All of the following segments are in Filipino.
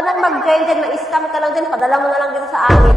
ka nang mag-join dyan, ma-scam ka lang dyan, padala mo na lang dito sa amin.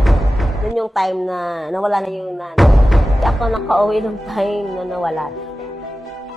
Yun yung time na nawala na yung nanay. Hindi ako nakauwi ng time na nawala.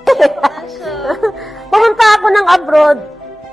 Pumunta ako ng abroad,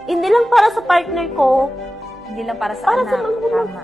hindi lang para sa partner ko, Hindi lang para sa Para anak. sa mga- Tama.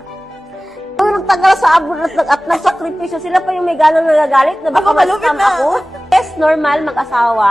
Nagtagal sa abroad at, at nagsakripisyo, sila pa yung may ganang nagagalit na baka Ako, malupit na. ako. Yes, normal mag-asawa.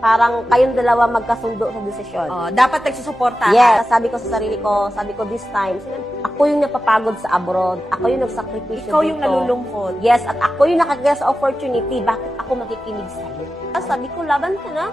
Parang kayong dalawa magkasundo sa desisyon. Oh, dapat nagsusuporta. Yes, sabi ko sa sarili ko, sabi ko this time, ako yung napapagod sa abroad. Ako yung nagsakripisyo Ikaw yung dito. nalulungkot. Yes, at ako yung nakagaya sa opportunity. Bakit ako makikinig sa'yo? Tapos Sabi ko, laban ka na.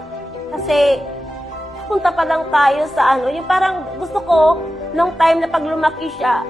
Kasi, punta pa lang tayo sa ano, yung parang gusto ko, nung time na pag lumaki siya,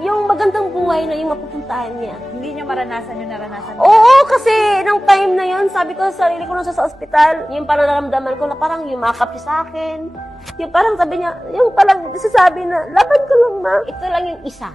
yung magandang buhay na yung mapupuntahan niya. Hindi niya maranasan yung naranasan mo. Oo, kasi nung time na yun, sabi ko sa sarili ko nung sa ospital, yung parang naramdaman ko na parang yumakap siya sa akin. Yung parang sabi niya, yung parang sasabi na, laban ka lang ma. Ito lang yung isa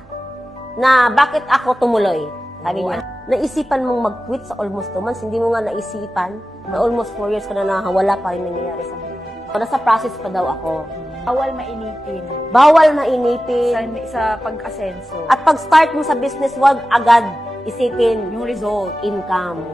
na bakit ako tumuloy. Sabi niya, naisipan mong mag-quit sa almost two months, hindi mo nga naisipan na almost four years ka na nakawala pa rin nangyayari sa buhay. Nasa process pa daw ako. Bawal mainipin Bawal sa, mainipin. sa pag-asenso. At pag-start mo sa business, wag agad isipin yung result. income.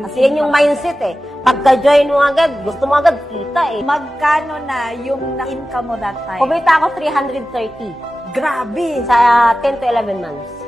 Yung Kasi yan yung mindset eh. Pagka-join mo agad, gusto mo agad kita eh. Magkano na yung na-income mo that time? Kumita ako 330 Grabe! sa 10 to 11 months.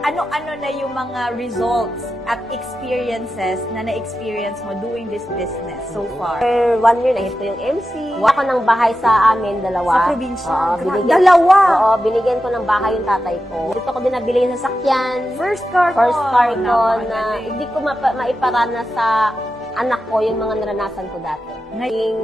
Ano-ano na yung mga results at experiences na na-experience mo doing this business so far? For one year, nahit ko yung MC. Ako ng bahay sa amin, dalawa. Sa probinsya? Oo, binigyan, Dalawa? Oo, binigyan ko ng bahay yung tatay ko. Dito ko din nabili yung sasakyan. First car ko. First car ko na Napakagaling. hindi ko mapa- maiparana sa anak ko yung mga naranasan ko dati. Ngay- Yung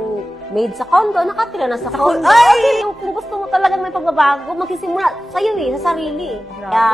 maid sa condo, nakatira na sa, Sa condo. Ay! Yung, kung gusto mo talagang may pagbabago, magsisimula sa'yo eh, sa sarili. Grabe. Kaya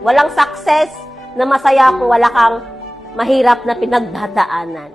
walang success na masaya kung wala kang mahirap na pinagdadaanan.